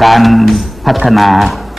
การพัฒนา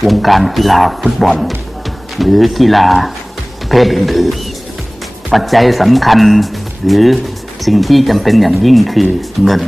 วงการกีฬาฟุตบอล หรือกีฬาเพศอื่นๆปัจจัยสำคัญหรือสิ่งที่จำเป็นอย่างยิ่งคือเงิน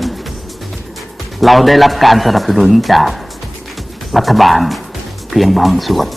เราได้รับการสนับสนุนจากรัฐบาลเพียงบางส่วน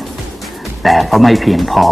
แต่ก็ไม่เพียงพอ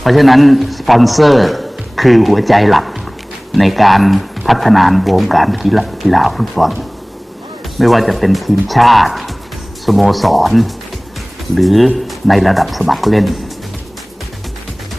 เพราะฉะนั้น สปอนเซอร์คือหัวใจหลักในการพัฒนาวงการกีฬากีฬาฟุตบอล ไม่ว่าจะเป็นทีมชาติ สโมสร หรือในระดับสมัครเล่น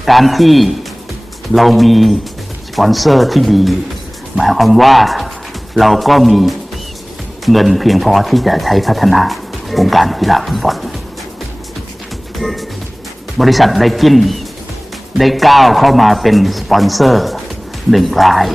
การที่เรามีสปอนเซอร์ที่ดี หมายความว่าเราก็มีเงินเพียงพอที่จะใช้พัฒนาวงการกีฬาฟุตบอล บริษัทไดกินได้ก้าวเข้ามาเป็นสปอนเซอร์หนึ่งราย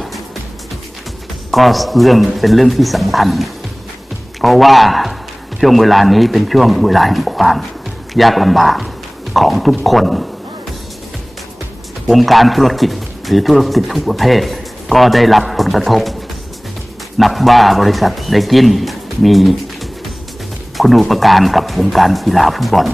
ก็เรื่องเป็นเรื่องที่สำคัญ เพราะว่าช่วงเวลานี้เป็นช่วงเวลาแห่งความยากลำบากของทุกคน วงการธุรกิจหรือธุรกิจทุกประเภท ก็ได้รับผลกระทบ นับว่าบริษัทไดกินมีคุณูปการกับวงการกีฬาฟุตบอล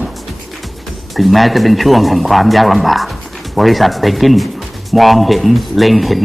ถึงแม้จะเป็นช่วงแห่งความยากลำบาก บริษัทไดกินมองเห็นเล็งเห็น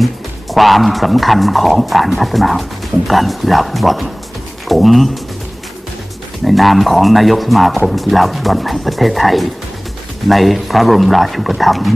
ความสำคัญของการพัฒนาวงการกีฬาฟุตบอล ผมในนามของนายกสมาคมกีฬาฟุตบอลแห่งประเทศไทย ในพระบรมราชูปถัมภ์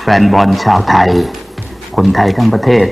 แฟนบอลชาวไทย คนไทยทั้งประเทศ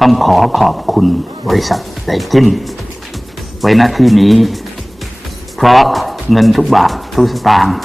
ต้องขอขอบคุณบริษัทไดกินไว้ณที่นี้ เพราะเงินทุกบาททุกสตางค์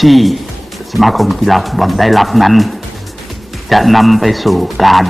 ที่สมาคมกีฬาฟุตบอลได้รับนั้น จะนำไปสู่การ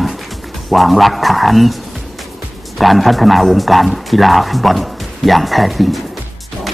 วางรากฐาน การพัฒนาวงการกีฬาฟุตบอลอย่างแท้จริง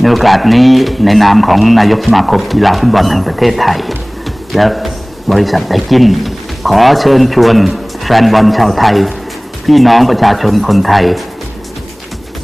ในโอกาสนี้ในนามของนายกสมาคมกีฬาฟุตบอลแห่งประเทศไทย และบริษัทไดกิน ขอเชิญชวนแฟนบอลชาวไทย พี่น้องประชาชนคนไทย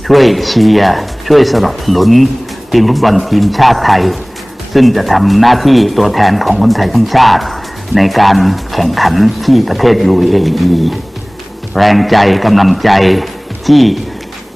ช่วยเชียร์ช่วยสนับสนุนทีมฟุตบอลทีมชาติไทย ซึ่งจะทำหน้าที่ตัวแทนของคนไทยทั้งชาติ ในการแข่งขันที่ประเทศ UAE แรงใจกำลังใจ ที่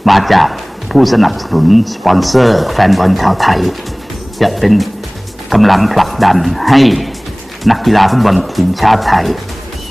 มาจากผู้สนับสนุนสปอนเซอร์ แฟนบอลชาวไทย จะเป็นกำลังผลักดันให้นักกีฬาฟุตบอลทีมชาติไทย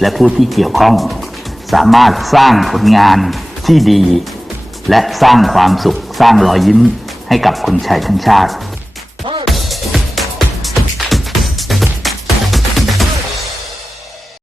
และผู้ที่เกี่ยวข้อง สามารถสร้างผลงานที่ดี และสร้างความสุข สร้างรอยยิ้มให้กับคนไทยทั้งชาติ